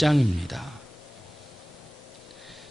7장입니다.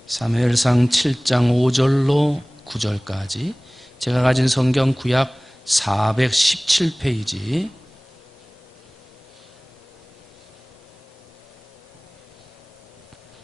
사무엘상 7장 5절로 9절까지 제가 가진 성경 구약 417페이지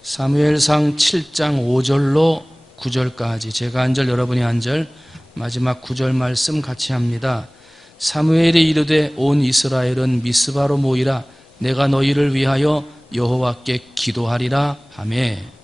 사무엘상 7장 5절로 9절까지 제가 한 절 여러분이 한 절 마지막 9절 말씀 같이 합니다. 사무엘이 이르되 온 이스라엘은 미스바로 모이라 내가 너희를 위하여 여호와께 기도하리라. 하매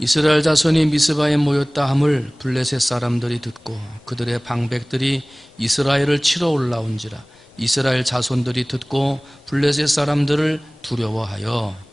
이스라엘 자손이 미스바에 모였다 함을 블레셋 사람들이 듣고 그들의 방백들이 이스라엘을 치러 올라온지라 이스라엘 자손들이 듣고 블레셋 사람들을 두려워하여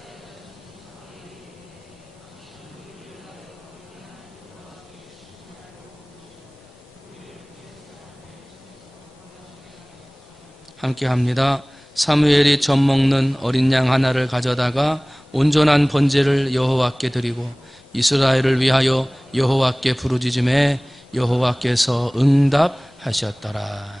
함께 합니다. 사무엘이 젖 먹는 어린 양 하나를 가져다가 온전한 번제를 여호와께 드리고 이스라엘을 위하여 여호와께 부르짖음에 여호와께서 응답하셨더라.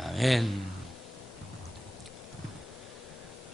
아멘.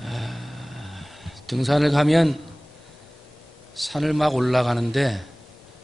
아, 등산을 가면 산을 막 올라가는데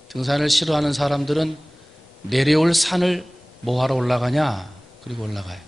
등산을 싫어하는 사람들은 내려올 산을 뭐하러 올라가냐? 그리고 올라가요.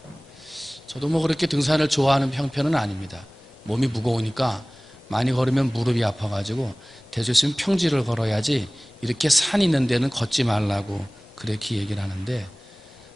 저도 뭐 그렇게 등산을 좋아하는 형편은 아닙니다. 몸이 무거우니까 많이 걸으면 무릎이 아파가지고 대수 있으면 평지를 걸어야지 이렇게 산 있는 데는 걷지 말라고 그렇게 얘기를 하는데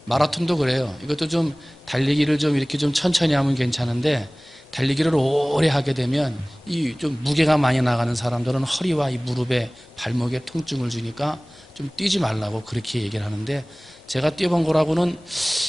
마라톤도 그래요. 이것도 좀 달리기를 좀 이렇게 좀 천천히 하면 괜찮은데 달리기를 오래 하게 되면 이 좀 무게가 많이 나가는 사람들은 허리와 이 무릎에 발목에 통증을 주니까 좀 뛰지 말라고 그렇게 얘기를 하는데 제가 뛰어본 거라고는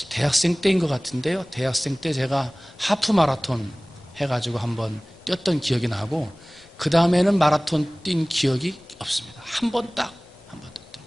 대학생 때인 것 같은데요. 대학생 때 제가 하프 마라톤 해가지고 한번 뛰었던 기억이 나고 그 다음에는 마라톤 뛴 기억이 없습니다. 한 번 딱, 한 번 딱.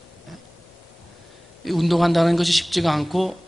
예? 운동한다는 것이 쉽지가 않고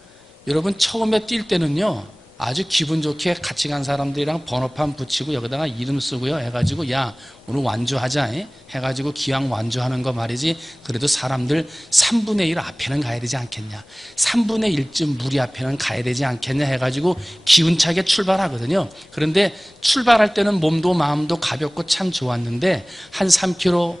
여러분 처음에 뛸 때는요 아주 기분 좋게 같이 간 사람들이랑 번호판 붙이고 여기다가 이름 쓰고요. 해가지고 야 오늘 완주하자 예? 해가지고 기왕 완주하는 거 말이지. 그래도 사람들 3분의 1 앞에는 가야 되지 않겠냐. 3분의 1쯤 무리 앞에는 가야 되지 않겠냐 해가지고 기운차게 출발하거든요. 그런데 출발할 때는 몸도 마음도 가볍고 참 좋았는데 한 3km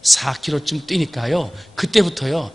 4km쯤 뛰니까요. 그때부터요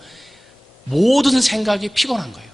모든 생각이 피곤한 거예요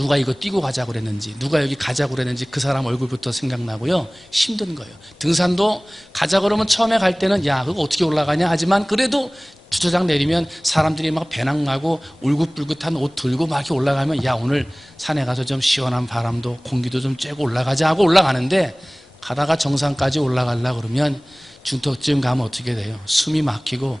누가 이거 뛰고 가자고 그랬는지, 누가 여기 가자고 그랬는지 그 사람 얼굴부터 생각나고요. 힘든 거예요. 등산도 가자 그러면 처음에 갈 때는 야, 그거 어떻게 올라가냐 하지만 그래도 주차장 내리면 사람들이 막 배낭 나고 울긋불긋한 옷 들고 막 이렇게 올라가면 야, 오늘 산에 가서 좀 시원한 바람도 공기도 좀 쬐고 올라가자 하고 올라가는데 가다가 정상까지 올라가려 그러면 중턱쯤 가면 어떻게 돼요? 숨이 막히고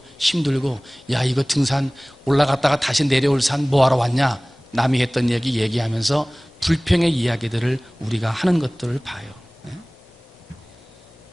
힘들고 야, 이거 등산 올라갔다가 다시 내려올 산 뭐하러 왔냐? 남이 했던 얘기 얘기하면서 불평의 이야기들을 우리가 하는 것들을 봐요. 네?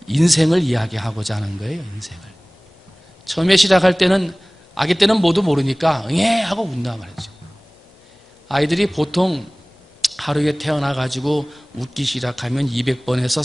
인생을 이야기하고자 하는 거예요, 인생을. 처음에 시작할 때는, 아기 때는 모두 모르니까, 응애! 하고 운다 말이죠. 아이들이 보통 하루에 태어나 가지고 웃기 시작하면 200번에서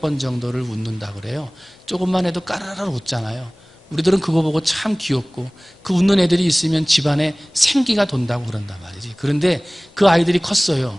300번 정도를 웃는다 그래요. 조금만 해도 까르르 웃잖아요. 우리들은 그거 보고 참 귀엽고 그 웃는 애들이 있으면 집안에 생기가 돈다고 그런단 말이지. 그런데 그 아이들이 컸어요.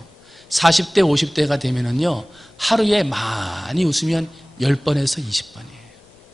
40대, 50대가 되면은요, 하루에 많이 웃으면 10번에서 20번이에요.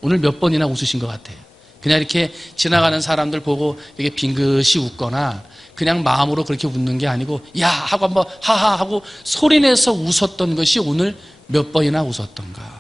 오늘 몇 번이나 웃으신 것 같아요. 그냥 이렇게 지나가는 사람들 보고 이렇게 빙긋이 웃거나 그냥 마음으로 그렇게 웃는 게 아니고 야 하고 한번 하하 하고 소리내서 웃었던 것이 오늘 몇 번이나 웃었던가.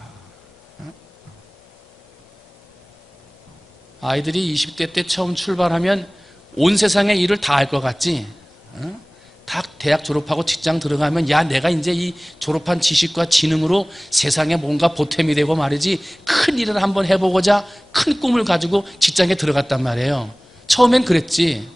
아이들이 20대 때 처음 출발하면 온 세상의 일을 다할것 같지? 어? 다 대학 졸업하고 직장 들어가면 야 내가 이제 이 졸업한 지식과 지능으로 세상에 뭔가 보탬이 되고 말이지 큰 일을 한번 해보고자 큰 꿈을 가지고 직장에 들어갔단 말이에요. 처음엔 그랬지.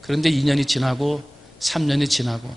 그런데 2년이 지나고 3년이 지나고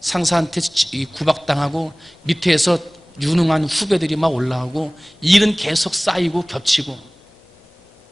상사한테 구박당하고 밑에서 유능한 후배들이 막 올라오고 일은 계속 쌓이고 겹치고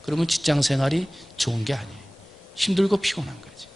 그러면 직장 생활이 좋은 게 아니에요. 힘들고 피곤한 거지.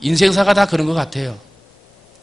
인생사가 다 그런 것 같아요.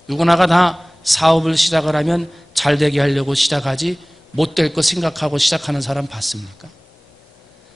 누구나가 다 사업을 시작을 하면 잘 되게 하려고 시작하지 못 될 거 생각하고 시작하는 사람 봤습니까?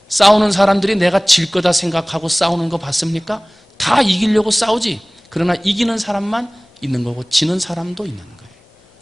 싸우는 사람들이 내가 질 거다 생각하고 싸우는 거 봤습니까? 다 이기려고 싸우지. 그러나 이기는 사람만 있는 거고 지는 사람도 있는 거예요.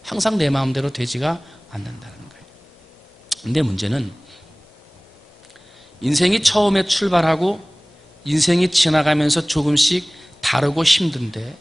항상 내 마음대로 되지가 않는다는 거예요. 근데 문제는 인생이 처음에 출발하고 인생이 지나가면서 조금씩 다르고 힘든데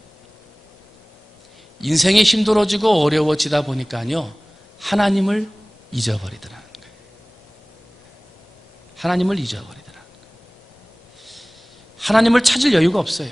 인생이 힘들어지고 어려워지다 보니까요 하나님을 잊어버리더라는 거예요. 하나님을 잊어버리더라. 하나님을 찾을 여유가 없어요.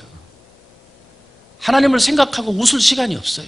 하나님을 생각하고 웃을 시간이 없어요.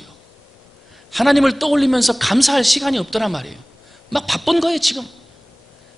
하나님을 떠올리면서 감사할 시간이 없더란 말이에요. 막 바쁜 거예요, 지금.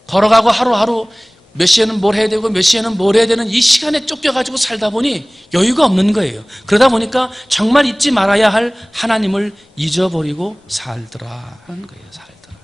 걸어가고 하루하루 몇 시에는 뭘 해야 되고 몇 시에는 뭘 해야 되는 이 시간에 쫓겨가지고 살다 보니 여유가 없는 거예요. 그러다 보니까 정말 잊지 말아야 할 하나님을 잊어버리고 살더라 하는 거예요, 살더라.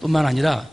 뿐만 아니라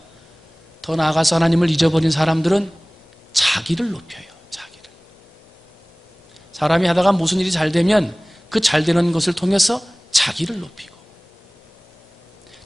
더 나아가서 하나님을 잊어버린 사람들은 자기를 높여요, 자기를. 사람이 하다가 무슨 일이 잘 되면 그 잘 되는 것을 통해서 자기를 높이고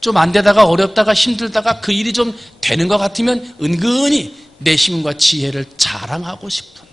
좀안 되다가 어렵다가 힘들다가 그 일이 좀 되는 것 같으면 은근히 내 힘과 지혜를 자랑하고 싶은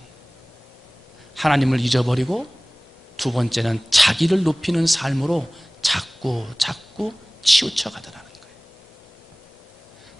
하나님을 잊어버리고 두 번째는 자기를 높이는 삶으로 자꾸 자꾸 치우쳐 가더라는 거예요.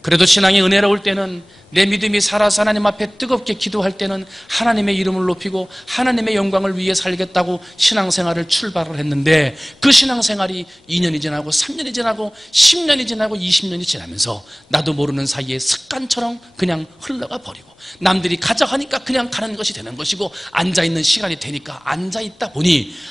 그래도 신앙이 은혜로울 때는 내 믿음이 살아서 하나님 앞에 뜨겁게 기도할 때는 하나님의 이름을 높이고 하나님의 영광을 위해 살겠다고 신앙생활을 출발을 했는데 그 신앙생활이 2년이 지나고 3년이 지나고 10년이 지나고 20년이 지나면서 나도 모르는 사이에 습관처럼 그냥 흘러가 버리고 남들이 가자 하니까 그냥 가는 것이 되는 것이고 앉아있는 시간이 되니까 앉아있다 보니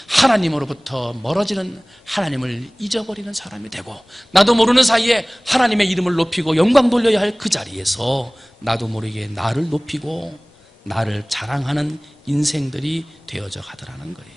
하나님으로부터 멀어지는 하나님을 잊어버리는 사람이 되고 나도 모르는 사이에 하나님의 이름을 높이고 영광 돌려야 할 그 자리에서 나도 모르게 나를 높이고 나를 자랑하는 인생들이 되어져 가더라는 거예요.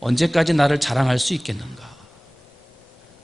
언제까지 나를 자랑할 수 있겠는가?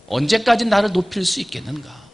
언제까지 나를 높일 수 있겠는가?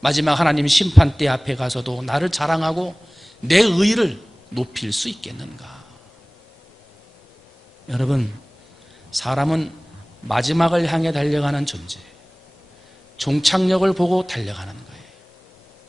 마지막 하나님 심판대 앞에 가서도 나를 자랑하고 내 의를 높일 수 있겠는가? 여러분, 사람은 마지막을 향해 달려가는 존재, 종착역을 보고 달려가는 거예요.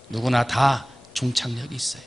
누구나 다 종착역이 있어요.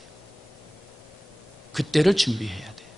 그때를 준비해야 돼요.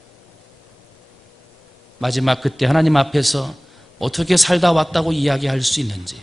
마지막 그때 하나님 앞에서 어떻게 살다 왔다고 이야기할 수 있는지,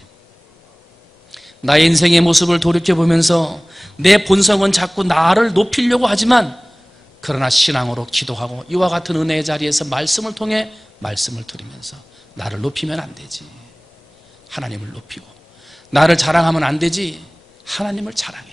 나의 인생의 모습을 돌이켜보면서 내 본성은 자꾸 나를 높이려고 하지만 그러나 신앙으로 기도하고 이와 같은 은혜의 자리에서 말씀을 통해 말씀을 드리면서 나를 높이면 안 되지. 하나님을 높이고 나를 자랑하면 안 되지. 하나님을 자랑해야지.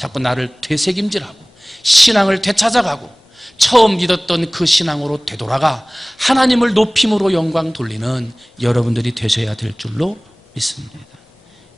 자꾸 나를 되새김질하고 신앙을 되찾아가고 처음 믿었던 그 신앙으로 되돌아가 하나님을 높임으로 영광 돌리는 여러분들이 되셔야 될 줄로 믿습니다.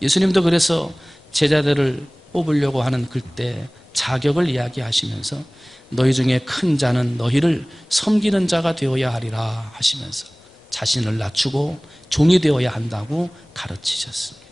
예수님도 그래서 제자들을 뽑으려고 하는 그때 자격을 이야기하시면서 너희 중에 큰 자는 너희를 섬기는 자가 되어야 하리라 하시면서 자신을 낮추고 종이 되어야 한다고 가르치셨습니다.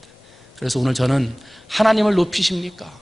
그래서 오늘 저는 하나님을 높이십니까?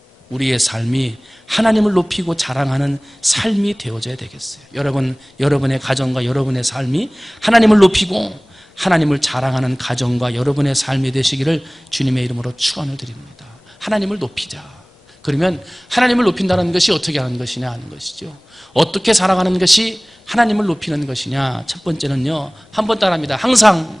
우리의 삶이 하나님을 높이고 자랑하는 삶이 되어져야 되겠어요. 여러분, 여러분의 가정과 여러분의 삶이 하나님을 높이고 하나님을 자랑하는 가정과 여러분의 삶이 되시기를 주님의 이름으로 축원을 드립니다. 하나님을 높이자. 그러면 하나님을 높인다는 것이 어떻게 하는 것이냐 하는 것이죠. 어떻게 살아가는 것이 하나님을 높이는 것이냐. 첫 번째는요. 한 번 따라합니다. 항상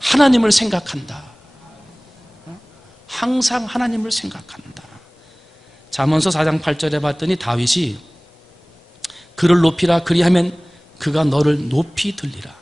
하나님을 생각한다. 항상 하나님을 생각한다. 잠언서 4장 8절에 봤더니 다윗이 그를 높이라 그리하면 그가 너를 높이 들리라.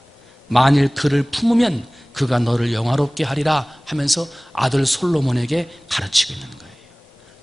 만일 그를 품으면 그가 너를 영화롭게 하리라 하면서 아들 솔로몬에게 가르치고 있는 거예요.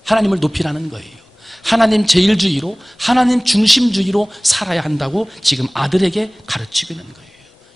하나님을 높이라는 거예요. 하나님 제일주의로 하나님 중심주의로 살아야 한다고 지금 아들에게 가르치고 있는 거예요.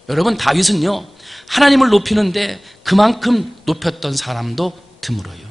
여러분 다윗은요 하나님을 높이는데 그만큼 높였던 사람도 드물어요.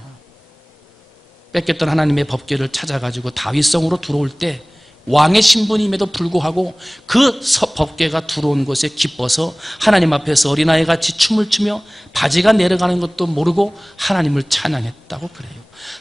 뺏겼던 하나님의 법궤를 찾아가지고 다윗성으로 들어올 때 왕의 신분임에도 불구하고 그 법궤가 들어온 곳에 기뻐서 하나님 앞에서 어린아이 같이 춤을 추며 바지가 내려가는 것도 모르고 하나님을 찬양했다고 그래요.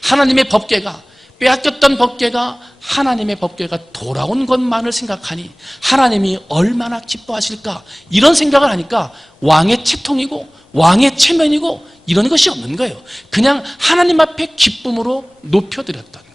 하나님의 법궤가 빼앗겼던 법궤가 하나님의 법궤가 돌아온 것만을 생각하니 하나님이 얼마나 기뻐하실까 이런 생각을 하니까 왕의 채통이고 왕의 체면이고 이런 것이 없는 거예요. 그냥 하나님 앞에 기쁨으로 높여드렸던 거예요.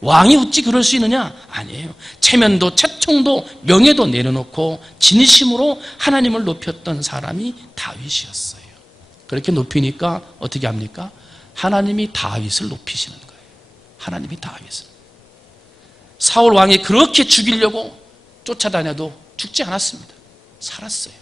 왕이 어찌 그럴 수 있느냐? 아니에요. 체면도 채통도 명예도 내려놓고 진심으로 하나님을 높였던 사람이 다윗이었어요. 그렇게 높이니까 어떻게 합니까? 하나님이 다윗을 높이시는 거예요. 하나님이 다윗을. 사울 왕이 그렇게 죽이려고 쫓아다녀도 죽지 않았습니다. 살았어요.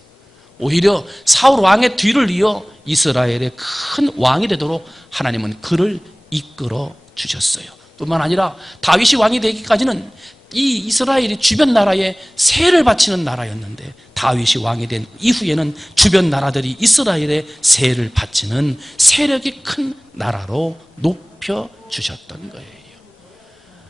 오히려 사울 왕의 뒤를 이어 이스라엘의 큰 왕이 되도록 하나님은 그를 이끌어 주셨어요. 뿐만 아니라 다윗이 왕이 되기까지는 이 이스라엘이 주변 나라에 세를 바치는 나라였는데 다윗이 왕이 된 이후에는 주변 나라들이 이스라엘에 세를 바치는 세력이 큰 나라로 높 여 주셨던 거예요.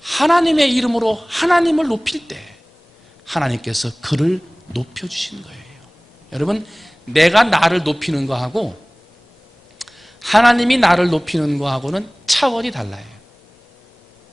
하나님의 이름으로 하나님을 높일 때 하나님께서 그를 높여 주신 거예요. 여러분, 내가 나를 높이는 거하고 하나님이 나를 높이는 거하고는 차원이 달라요.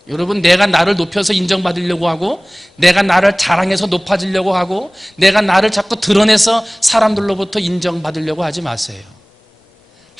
여러분, 내가 나를 높여서 인정받으려고 하고, 내가 나를 자랑해서 높아지려고 하고, 내가 나를 자꾸 드러내서 사람들로부터 인정받으려고 하지 마세요.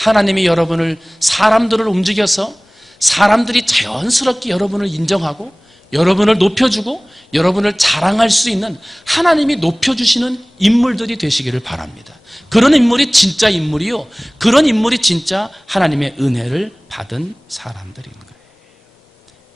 하나님이 여러분을, 사람들을 움직여서 사람들이 자연스럽게 여러분을 인정하고, 여러분을 높여주고, 여러분을 자랑할 수 있는 하나님이 높여주시는 인물들이 되시기를 바랍니다. 그런 인물이 진짜 인물이요. 그런 인물이 진짜 하나님의 은혜를 받은 사람들인 거예요.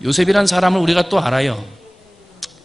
요셉이란 사람을 우리가 또 알아요.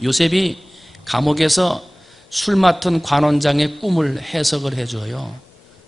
요셉이 감옥에서 술 맡은 관원장의 꿈을 해석을 해줘요.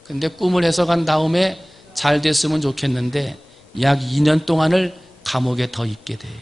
근데 꿈을 해석한 다음에 잘 됐으면 좋겠는데 약 2년 동안을 감옥에 더 있게 돼요.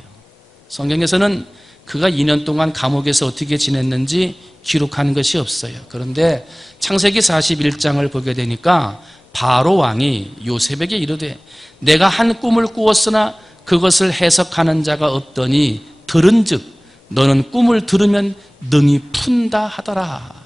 성경에서는 그가 2년 동안 감옥에서 어떻게 지냈는지 기록한 것이 없어요. 그런데 창세기 41장을 보게 되니까 바로 왕이 요셉에게 이르되 내가 한 꿈을 꾸었으나 그것을 해석하는 자가 없더니 들은즉 너는 꿈을 들으면 능히 푼다 하더라.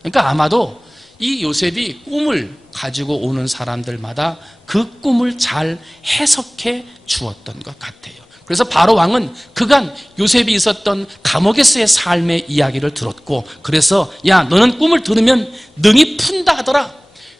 그러니까 아마도 이 요셉이 꿈을 가지고 오는 사람들마다 그 꿈을 잘 해석해 주었던 것 같아요. 그래서 바로 왕은 그간 요셉이 있었던 감옥에서의 삶의 이야기를 들었고 그래서 야 너는 꿈을 들으면 능히 푼다 하더라.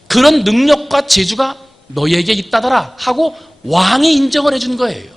그런 능력과 재주가 너에게 있다더라 하고 왕이 인정을 해준 거예요.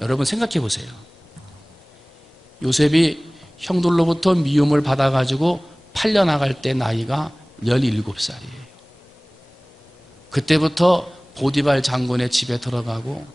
여러분 생각해 보세요. 요셉이 형들로부터 미움을 받아가지고 팔려나갈 때 나이가 17살이에요. 그때부터 보디발 장군의 집에 들어가고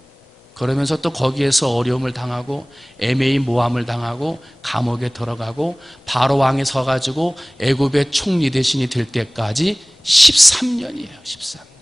그러면서 또 거기에서 어려움을 당하고 애매히 모함을 당하고 감옥에 들어가고 바로 왕에 서가지고 애굽의 총리 대신이 될 때까지 13년이에요. 13년.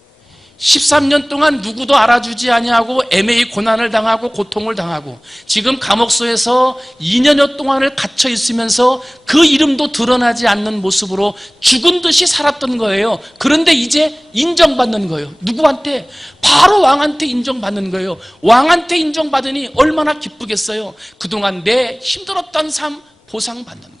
13년 동안 누구도 알아주지 아니하고 애매히 고난을 당하고 고통을 당하고 지금 감옥소에서 2년여 동안을 갇혀 있으면서 그 이름도 드러나지 않는 모습으로 죽은 듯이 살았던 거예요. 그런데 이제 인정받는 거예요. 누구한테? 바로 왕한테 인정받는 거예요. 왕한테 인정받으니 얼마나 기쁘겠어요. 그동안 내 힘들었던 삶 보상받는 거예요.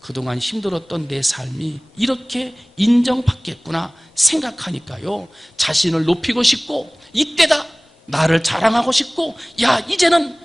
그동안 힘들었던 내 삶이 이렇게 인정받겠구나 생각하니까요. 자신을 높이고 싶고, 이때다! 나를 자랑하고 싶고, 야, 이제는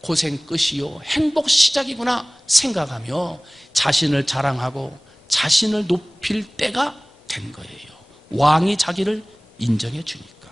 고생 끝이요. 행복 시작이구나 생각하며 자신을 자랑하고 자신을 높일 때가 된 거예요. 왕이 자기를 인정해 주니까.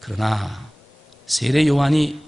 그러나 세례 요한이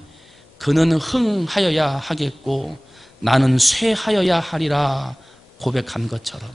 그는 흥하여야 하겠고 나는 쇠하여야 하리라 고백한 것처럼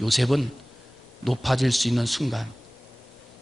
요셉은 높아질 수 있는 순간,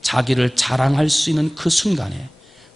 자기를 자랑할 수 있는 그 순간에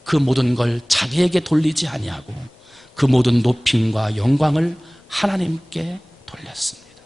그 모든 걸 자기에게 돌리지 아니하고 그 모든 높임과 영광을 하나님께 돌렸습니다.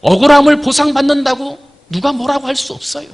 억울함을 보상받는다고 누가 뭐라고 할 수 없어요.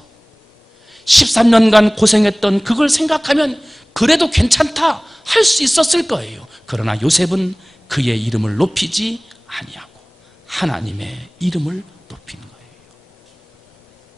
13년간 고생했던 그걸 생각하면 그래도 괜찮다 할 수 있었을 거예요. 그러나 요셉은 그의 이름을 높이지 아니하고 하나님의 이름을 높인 거예요.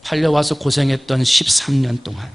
팔려와서 고생했던 13년 동안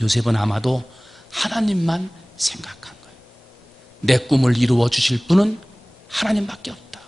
요셉은 아마도 하나님만 생각한 거예요. 내 꿈을 이루어 주실 분은 하나님밖에 없다.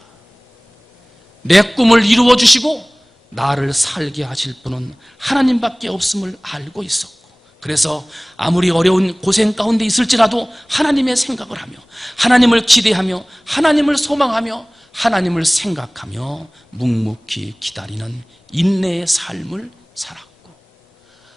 내 꿈을 이루어 주시고 나를 살게 하실 분은 하나님밖에 없음을 알고 있었고 그래서 아무리 어려운 고생 가운데 있을지라도 하나님의 생각을 하며 하나님을 기대하며 하나님을 소망하며 하나님을 생각하며 묵묵히 기다리는 인내의 삶을 살았고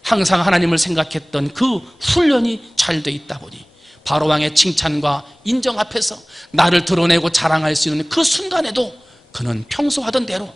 항상 하나님을 생각했던 그 훈련이 잘 돼 있다 보니 바로 왕의 칭찬과 인정 앞에서 나를 드러내고 자랑할 수 있는 그 순간에도 그는 평소 하던 대로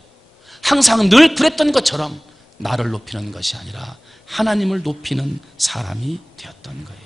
항상 늘 그랬던 것처럼 나를 높이는 것이 아니라 하나님을 높이는 사람이 되었던 거예요.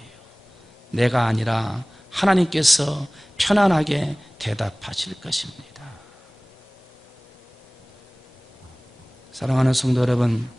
내가 아니라 하나님께서 편안하게 대답하실 것입니다. 사랑하는 성도 여러분,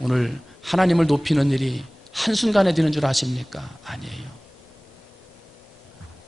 오늘 하나님을 높이는 일이 한순간에 되는 줄 아십니까? 아니에요.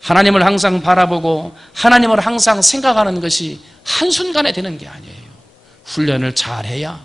하나님을 항상 바라보고 하나님을 항상 생각하는 것이 한순간에 되는 게 아니에요. 훈련을 잘 해야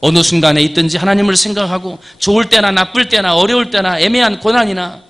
어느 순간에 있든지 하나님을 생각하고 좋을 때나 나쁠 때나 어려울 때나 애매한 고난이나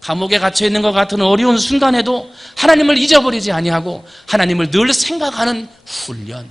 감옥에 갇혀 있는 것 같은 어려운 순간에도 하나님을 잊어버리지 아니하고 하나님을 늘 생각하는 훈련.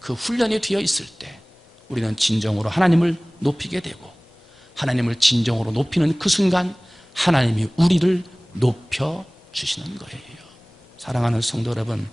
그 훈련이 되어 있을 때 우리는 진정으로 하나님을 높이게 되고 하나님을 진정으로 높이는 그 순간 하나님이 우리를 높여 주시는 거예요. 사랑하는 성도 여러분,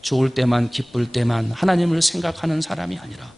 좋을 때만 기쁠 때만 하나님을 생각하는 사람이 아니라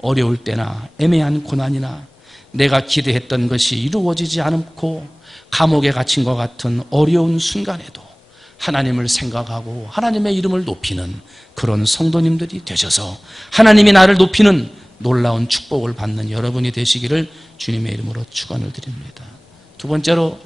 어려울 때나 애매한 고난이나 내가 기대했던 것이 이루어지지 않고 감옥에 갇힌 것 같은 어려운 순간에도 하나님을 생각하고 하나님의 이름을 높이는 그런 성도님들이 되셔서 하나님이 나를 높이는 놀라운 축복을 받는 여러분이 되시기를 주님의 이름으로 축원을 드립니다. 두 번째로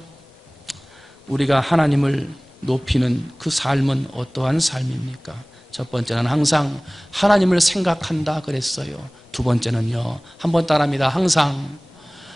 우리가 하나님을 높이는 그 삶은 어떠한 삶입니까? 첫 번째는 항상 하나님을 생각한다 그랬어요. 두 번째는요. 한번 따라합니다. 항상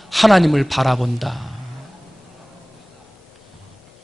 하나님을 바라본다.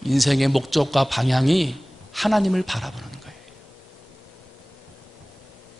인생의 목적과 방향이 하나님을 바라보는 거예요.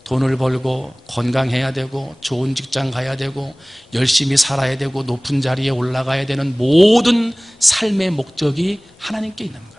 돈을 벌고 건강해야 되고 좋은 직장 가야 되고 열심히 살아야 되고 높은 자리에 올라가야 되는 모든 삶의 목적이 하나님께 있는 거예요.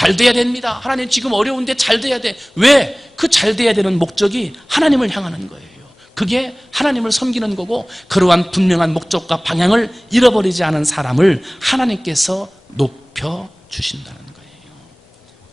잘 돼야 됩니다. 하나님 지금 어려운데 잘 돼야 돼. 왜? 그 잘 돼야 되는 목적이 하나님을 향하는 거예요. 그게 하나님을 섬기는 거고 그러한 분명한 목적과 방향을 잃어버리지 않은 사람을 하나님께서 높여 주신다는 거예요.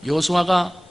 여호수아가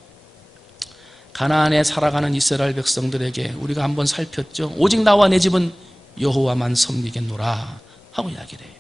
가나안에 살아가는 이스라엘 백성들에게 우리가 한번 살폈죠. 오직 나와 내 집은 여호와만 섬기겠노라 하고 이야기를 해요.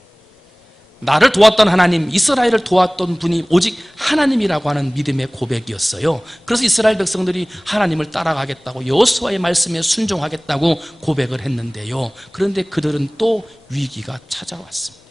나를 도왔던 하나님, 이스라엘을 도왔던 분이 오직 하나님이라고 하는 믿음의 고백이었어요. 그래서 이스라엘 백성들이 하나님을 따라가겠다고 여호수아의 말씀에 순종하겠다고 고백을 했는데요. 그런데 그들은 또 위기가 찾아왔습니다.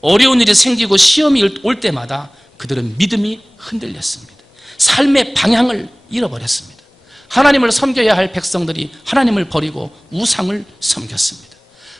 어려운 일이 생기고 시험이 올 때마다 그들은 믿음이 흔들렸습니다. 삶의 방향을 잃어버렸습니다. 하나님을 섬겨야 할 백성들이 하나님을 버리고 우상을 섬겼습니다.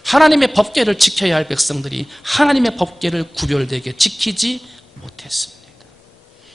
하나님의 법계를 지켜야 할 백성들이 하나님의 법계를 구별되게 지키지 못했습니다.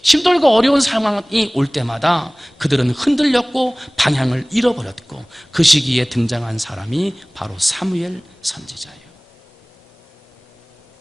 힘들고 어려운 상황이 올 때마다 그들은 흔들렸고 방향을 잃어버렸고 그 시기에 등장한 사람이 바로 사무엘 선지자예요.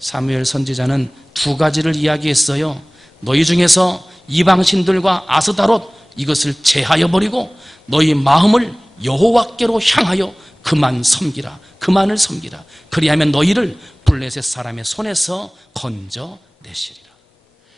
사무엘 선지자는 두 가지를 이야기했어요. 너희 중에서 이방신들과 아스다롯 이것을 제하여 버리고 너희 마음을 여호와께로 향하여 그만 섬기라. 그만을 섬기라. 그리하면 너희를 블레셋 사람의 손에서 건져 내시리라.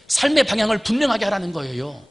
삶의 방향을 분명하게 하라는 거예요.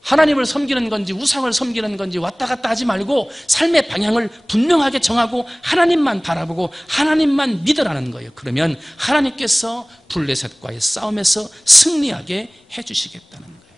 하나님을 섬기는 건지 우상을 섬기는 건지 왔다 갔다 하지 말고 삶의 방향을 분명하게 정하고 하나님만 바라보고 하나님만 믿으라는 거예요. 그러면 하나님께서 블레셋과의 싸움에서 승리하게 해주시겠다는 거예요.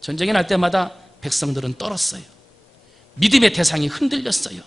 전쟁이 날 때마다 백성들은 떨었어요. 믿음의 대상이 흔들렸어요.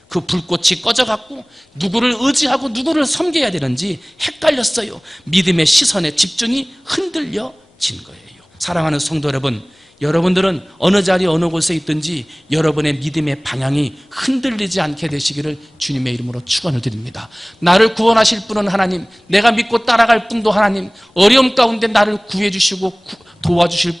그 불꽃이 꺼져갖고 누구를 의지하고 누구를 섬겨야 되는지 헷갈렸어요. 믿음의 시선의 집중이 흔들려진 거예요. 사랑하는 성도 여러분, 여러분들은 어느 자리 어느 곳에 있든지 여러분의 믿음의 방향이 흔들리지 않게 되시기를 주님의 이름으로 축원을 드립니다. 나를 구원하실 분은 하나님, 내가 믿고 따라갈 분도 하나님, 어려움 가운데 나를 구해 주시고 도와주실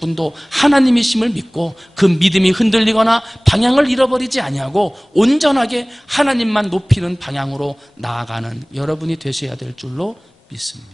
분도 하나님이심을 믿고 그 믿음이 흔들리거나 방향을 잃어버리지 아니하고 온전하게 하나님만 높이는 방향으로 나아가는 여러분이 되셔야 될 줄로 믿습니다.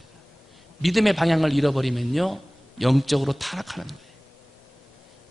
믿음의 방향을 잃어버리면요 영적으로 타락하는 거예요.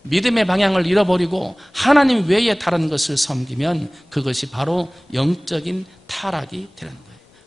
믿음의 방향을 잃어버리고 하나님 외에 다른 것을 섬기면 그것이 바로 영적인 타락이 되는 거예요.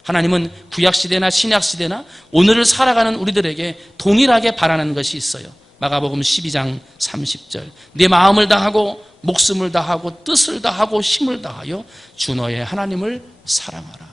하나님은 구약시대나 신약시대나 오늘을 살아가는 우리들에게 동일하게 바라는 것이 있어요. 마가복음 12장 30절. 내 마음을 다하고 목숨을 다하고 뜻을 다하고 힘을 다하여 주 너의 하나님을 사랑하라.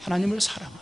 하나님을 사랑하라.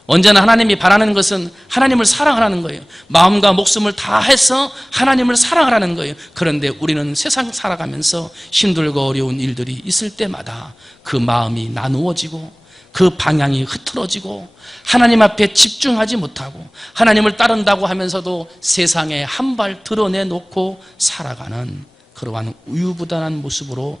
언제나 하나님이 바라는 것은 하나님을 사랑하라는 거예요. 마음과 목숨을 다해서 하나님을 사랑하라는 거예요. 그런데 우리는 세상 살아가면서 힘들고 어려운 일들이 있을 때마다 그 마음이 나누어지고 그 방향이 흐트러지고 하나님 앞에 집중하지 못하고 하나님을 따른다고 하면서도 세상에 한 발 드러내놓고 살아가는 그러한 우유부단한 모습으로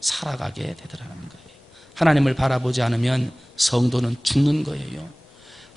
살아가게 되더라는 거예요. 하나님을 바라보지 않으면 성도는 죽는 거예요.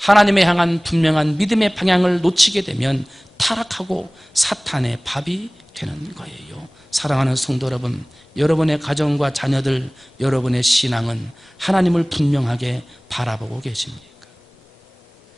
하나님에 향한 분명한 믿음의 방향을 놓치게 되면 타락하고 사탄의 밥이 되는 거예요. 사랑하는 성도 여러분, 여러분의 가정과 자녀들, 여러분의 신앙은 하나님을 분명하게 바라보고 계십니까?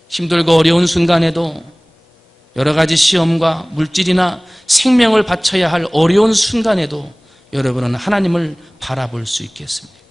힘들고 어려운 순간에도 여러 가지 시험과 물질이나 생명을 바쳐야 할 어려운 순간에도 여러분은 하나님을 바라볼 수 있겠습니까?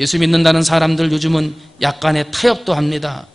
예수 믿는다는 사람들 요즘은 약간의 타협도 합니다.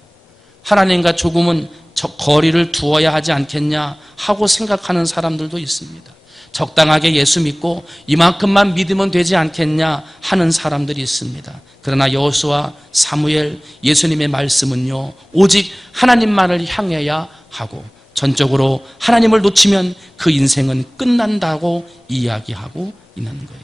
하나님과 조금은 거리를 두어야 하지 않겠냐 하고 생각하는 사람들도 있습니다. 적당하게 예수 믿고 이만큼만 믿으면 되지 않겠냐 하는 사람들이 있습니다. 그러나 여호수아 사무엘 예수님의 말씀은요 오직 하나님만을 향해야 하고 전적으로 하나님을 놓치면 그 인생은 끝난다고 이야기하고 있는 거예요.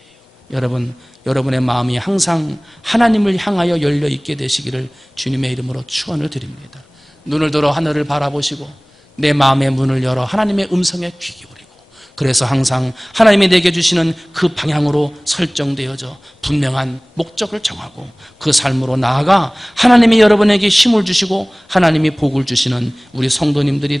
여러분 여러분의 마음이 항상 하나님을 향하여 열려 있게 되시기를 주님의 이름으로 축원을 드립니다. 눈을 들어 하늘을 바라보시고 내 마음의 문을 열어 하나님의 음성에 귀 기울이고 그래서 항상 하나님이 내게 주시는 그 방향으로 설정되어져 분명한 목적을 정하고 그 삶으로 나아가 하나님이 여러분에게 힘을 주시고 하나님이 복을 주시는 우리 성도님들이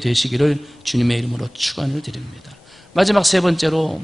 되시기를 주님의 이름으로 축원을 드립니다. 마지막 세 번째로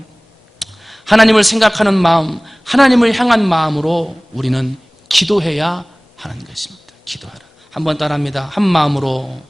하나님을 생각하는 마음, 하나님을 향한 마음으로 우리는 기도해야 하는 것입니다. 기도하라. 한번 따라합니다. 한 마음으로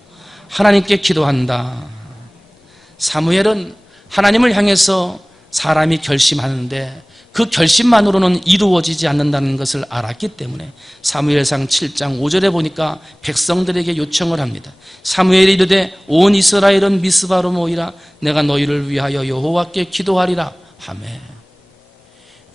하나님께 기도한다. 사무엘은 하나님을 향해서 사람이 결심하는데 그 결심만으로는 이루어지지 않는다는 것을 알았기 때문에 사무엘상 7장 5절에 보니까 백성들에게 요청을 합니다. 사무엘이 이르되 온 이스라엘은 미스바로 모이라 내가 너희를 위하여 여호와께 기도하리라 하매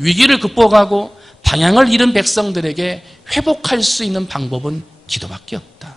위기를 극복하고 방향을 잃은 백성들에게 회복할 수 있는 방법은 기도밖에 없다.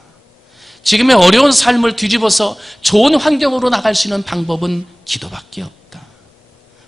지금의 어려운 삶을 뒤집어서 좋은 환경으로 나갈 수 있는 방법은 기도밖에 없다.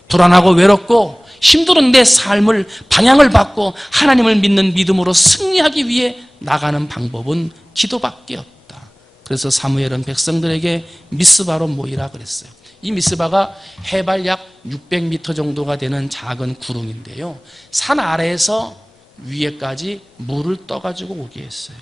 불안하고 외롭고 힘든 내 삶을 방향을 받고 하나님을 믿는 믿음으로 승리하기 위해 나가는 방법은 기도밖에 없다. 그래서 사무엘은 백성들에게 미스바로 모이라 그랬어요. 이 미스바가 해발 약 600m 정도가 되는 작은 구름인데요. 산 아래에서 위에까지 물을 떠가지고 오게 했어요.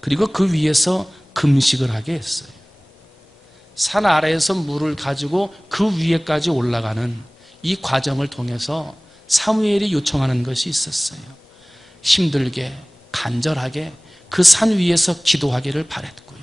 그리고 그 위에서 금식을 하게 했어요. 산 아래에서 물을 가지고 그 위에까지 올라가는 이 과정을 통해서 사무엘이 요청하는 것이 있었어요. 힘들게, 간절하게 그 산 위에서 기도하기를 바랬고요.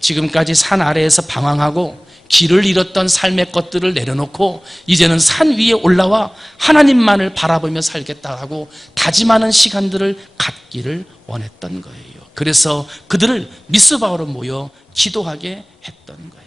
지금까지 산 아래에서 방황하고 길을 잃었던 삶의 것들을 내려놓고 이제는 산 위에 올라와 하나님만을 바라보며 살겠다고 다짐하는 시간들을 갖기를 원했던 거예요. 그래서 그들을 미스바오로 모여 기도하게 했던 거예요.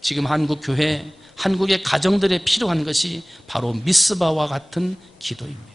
지금 한국 교회, 한국의 가정들에 필요한 것이 바로 미스바와 같은 기도입니다.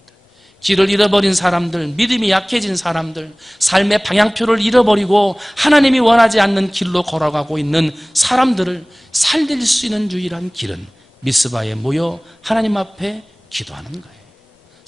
길을 잃어버린 사람들, 믿음이 약해진 사람들, 삶의 방향표를 잃어버리고 하나님이 원하지 않는 길로 걸어가고 있는 사람들을 살릴 수 있는 유일한 길은 미스바에 모여 하나님 앞에 기도하는 거예요.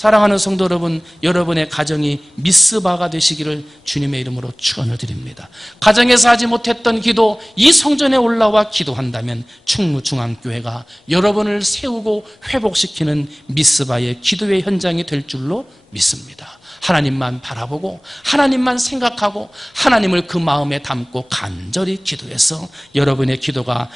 사랑하는 성도 여러분, 여러분의 가정이 미스바가 되시기를 주님의 이름으로 축원을 드립니다. 가정에서 하지 못했던 기도, 이 성전에 올라와 기도한다면 충무중앙교회가 여러분을 세우고 회복시키는 미스바의 기도의 현장이 될 줄로 믿습니다. 하나님만 바라보고 하나님만 생각하고 하나님을 그 마음에 담고 간절히 기도해서 여러분의 기도가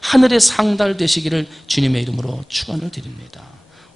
하늘에 상달 되시기를 주님의 이름으로 축원을 드립니다.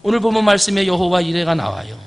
오늘 보면 말씀에 여호와 이래가 나와요.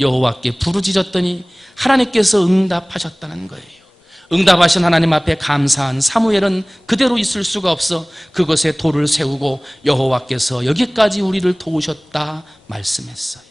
여호와께 부르짖었더니 하나님께서 응답하셨다는 거예요. 응답하신 하나님 앞에 감사한 사무엘은 그대로 있을 수가 없어 그것에 돌을 세우고 여호와께서 여기까지 우리를 도우셨다 말씀했어요.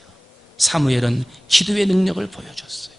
사무엘은 기도의 능력을 보여줬어요.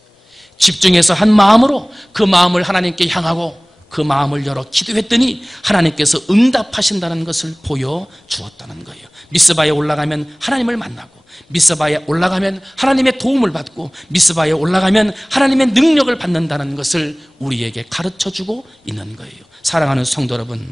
집중해서 한 마음으로 그 마음을 하나님께 향하고 그 마음을 열어 기도했더니 하나님께서 응답하신다는 것을 보여주었다는 거예요. 미스바에 올라가면 하나님을 만나고 미스바에 올라가면 하나님의 도움을 받고 미스바에 올라가면 하나님의 능력을 받는다는 것을 우리에게 가르쳐주고 있는 거예요. 사랑하는 성도 여러분,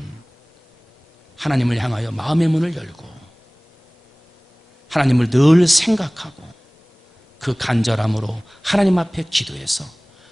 하나님을 향하여 마음의 문을 열고 하나님을 늘 생각하고 그 간절함으로 하나님 앞에 기도해서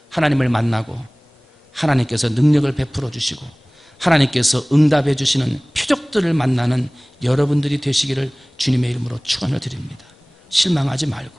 하나님을 만나고 하나님께서 능력을 베풀어 주시고 하나님께서 응답해 주시는 표적들을 만나는 여러분들이 되시기를 주님의 이름으로 축원을 드립니다. 실망하지 말고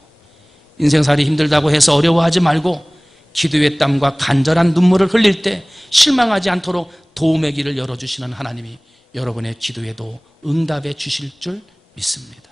인생살이 힘들다고 해서 어려워하지 말고 기도의 땀과 간절한 눈물을 흘릴 때 실망하지 않도록 도움의 길을 열어주시는 하나님이 여러분의 기도에도 응답해 주실 줄 믿습니다.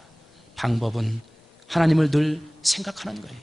방법은 하나님을 늘 생각하는 거예요.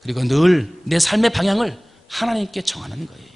그리고 늘 내 삶의 방향을 하나님께 정하는 거예요.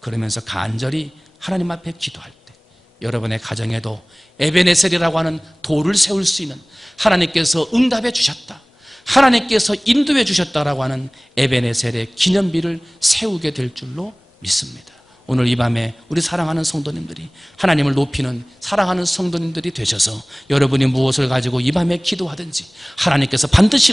그러면서 간절히 하나님 앞에 기도할 때 여러분의 가정에도 에베네셀이라고 하는 돌을 세울 수 있는 하나님께서 응답해 주셨다. 하나님께서 인도해 주셨다라고 하는 에베네셀의 기념비를 세우게 될 줄로 믿습니다. 오늘 이 밤에 우리 사랑하는 성도님들이 하나님을 높이는 사랑하는 성도님들이 되셔서 여러분이 무엇을 가지고 이 밤에 기도하든지 하나님께서 반드시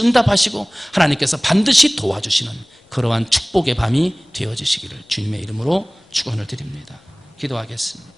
응답하시고 하나님께서 반드시 도와주시는 그러한 축복의 밤이 되어지시기를 주님의 이름으로 축원을 드립니다. 기도하겠습니다.